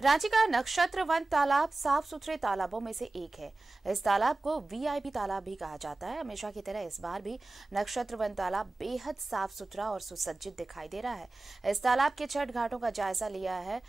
रांची का नक्षत्र वन तालाब साफ़ सुथरे तालाबों में से एक है। इस तालाब को वीआईपी तालाब भी कहा जाता है। हमेशा की तरह इस बार भी नक्षत्र वन तालाब बेहद साफ़ सुथरा और सुसज्जित दिखाई दे रहा है। इस तालाब के छठ घाटों का जायजा लिया है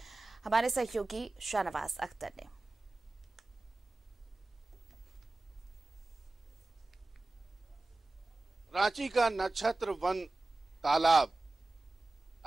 हमारे सहयोगी शाहनवाज अख्तर ने। रांची का नक्षत्र वन तालाब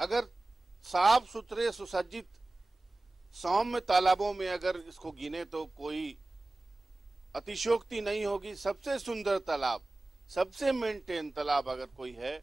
अगर साफ़ सुथरे, सुसज्जित सौम्य तालाबों में अगर इसको गिने तो कोई अतिशोक्ति नहीं होगी। सबसे सुंदर तालाब, सबसे मेंटेन तालाब अगर कोई है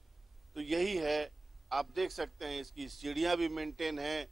तो यही है। आप देख सकते हैं इसकी सीढ़ियाँ भी मेंटेन है,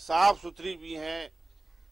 साफ़ सुथरी भी हैं,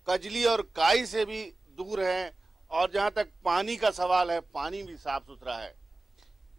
कजली और काई से भी दूर है, और जहाँ तक पानी का सवाल है, पानी भी साफ़ सुथरा है।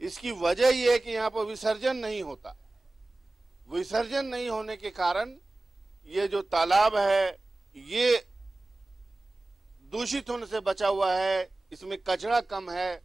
इसकी वजह यह है कि यहाँ पर विसर्जन नहीं होता। विसर्जन नहीं होने के कारण ये जो तालाब है ये दूषित होने से बचा हुआ है, इसमें कचरा कम है,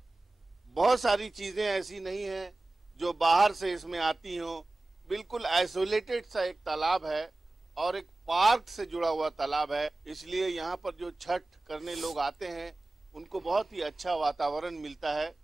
बहुत सारी चीज़ें ऐसी नहीं है जो बाहर से इसमें आती हो। बिल्कुल आइसोलेटेड सा एक तालाब है और एक पार्क से जुड़ा हुआ तालाब है। इसलिए यहाँ पर जो छठ करने लोग आते हैं, उनको बहुत ही अच्छा वातावरण मिलता है।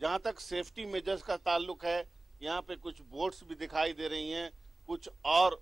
जहाँ तक सेफ्टी मेजर्स का ताल्लुक है, यहाँ पे कुछ बोट्स भी दिखाई दे रही हैं, कुछ और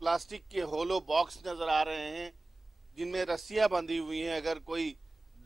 प्लास्टिक के होलो बॉक्स नज़र आ रहे हैं, जिनमें रस्सियाँ बंधी हुई हैं। अगर कोई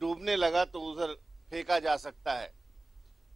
डूबने लगा तो उधर फेंका जा सकता है।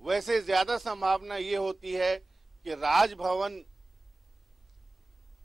वैसे ज़्यादा संभावना ये होती है कि राजभवन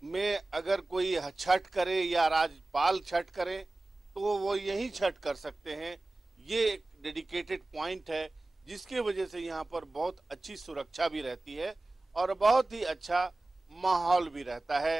में अगर कोई छठ करे या राजपाल छठ करे तो वो यही छठ कर सकते हैं। ये एक डेडिकेटेड पॉइंट है, जिसकी वजह से यहाँ पर बहुत अच्छी सुरक्षा भी रहती है और बहुत ही अच्छा माहौल भी रहता है।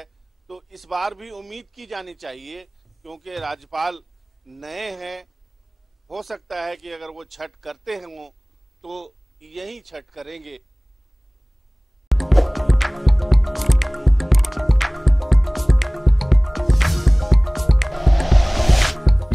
तो इस बार भी उम्मीद की जानी चाहिए क्योंकि राज्यपाल नए हैं। हो सकता है कि अगर वो छठ करते हैं वो तो यही छठ करेंगे।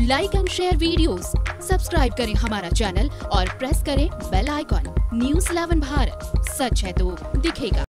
Like and share videos, subscribe करें हमारा चैनल और प्रेस करें बेल आइकॉन न्यूज़ 11 भारत. सच है तो दिखेगा।